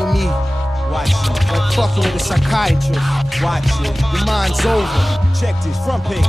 with me. Watch it. Like fucking with a psychiatrist. Watch it. Your mind's over. Check this front page.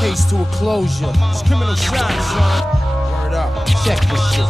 Case to a closure. It's criminal shine, son. Word up. Check this shit.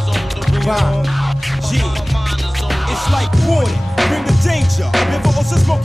Fine. Yeah. It's like warning, bring the danger. A river or some smoke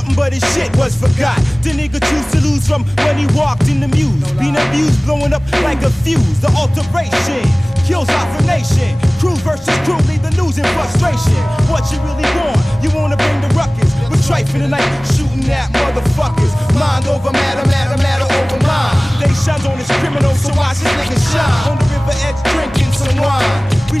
but his shit was forgot. The nigga choose to lose from when he walked in the muse. Being abused, blowing up like a fuse. The alteration kills half a nation. Crew versus crew, leave the news in frustration. What you really want? You wanna bring the ruckus? We're trifling tonight, shooting at motherfuckers. Mind over matter, matter, matter over mind. They shines on this criminal, so watch this nigga shine. On the river edge, drinking some wine. We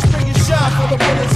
spring and shine for the bullets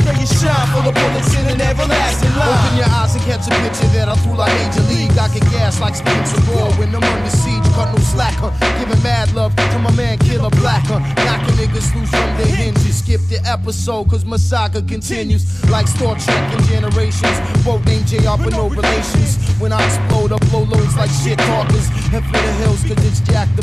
spring and shine for the bullets in an everlasting line. Open your eyes and catch a picture that I threw like Major League. I get gas like Spencer Raw when I'm under siege. Cut no slack, huh? Giving mad love to my man Killer Black, huh? Knocking niggas loose from their hinges. Skip the episode, cause my saga continues. Like Star Trek and Generations. Quote name JR, but no relations. When I explode, I blow loads like shit talkers. Head for the hills, cause it's Jack the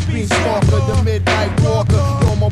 Beanstalker, the Midnight Walker.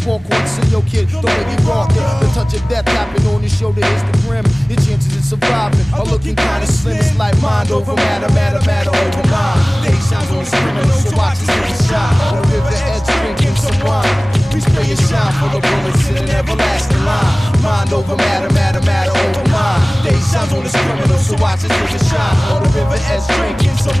Yo, my ball court, so kid, don't make me rock it. The touch of death tapping on your shoulder is the grim. Your chances of surviving are looking kinda slim. It's like mind over matter, matter, matter over mind. Day shines on the criminal, so watch this nigga shine. On the river edge, drinking some wine. We spray and shine for the bullets in an everlasting line. Mind over matter, matter, matter over mind. Day shines on the criminal, so watch this nigga shine. On the river edge, drinking some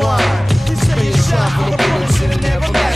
wine. We spray and shine for the bullets in an everlasting line.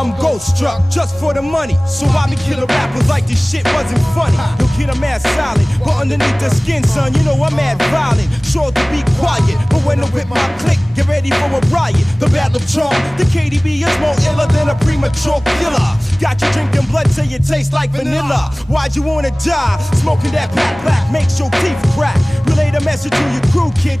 I'm ghost struck just for the money. So why me kill a rapper like this shit wasn't funny? Yo, kid, I'm mad solid, but underneath the skin, son, you know I'm mad violent. Sure to be quiet, but when I whip my click, ready for a riot. The battle of charm, the KDB is more iller than a premature killer. Got you drinking blood till you taste like vanilla. Why'd you wanna die? Smoking that pack black makes your teeth crack. Relay the message to your crew, kid,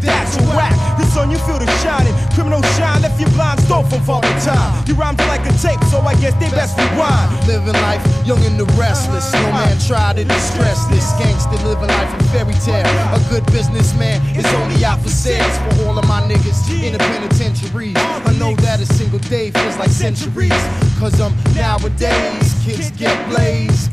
that's a whack. The sun, you feel the shining. Criminal shine, left you blind, stole from falling time. You rhymed like a tape, so I guess they best rewind. Living life young and the restless. No man tried to distress this. Gangster living life in fairy tale. A good businessman is only out for sales for all of my niggas in penitentiaries. I know that a single day feels like centuries. Cause um, nowadays kids get blazed.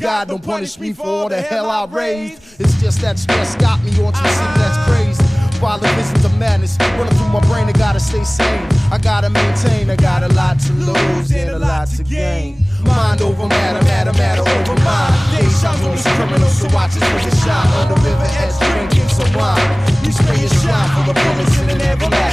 God don't punish me for all the hell I raised. It's just that stress got me on some shit that's crazy. While Violent visions of madness running through my brain. I gotta stay sane. I gotta maintain. I got a lot to lose and a lot to gain. Mind over matter, matter, matter over mind. Day shines on criminal, so watch this nigga shine on the river edge, drinking some wine. You spray and shine for the bullets in an everlasting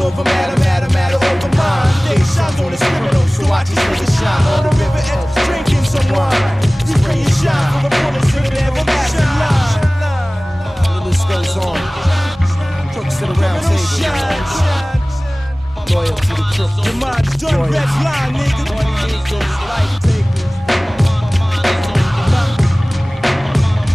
line. Mind over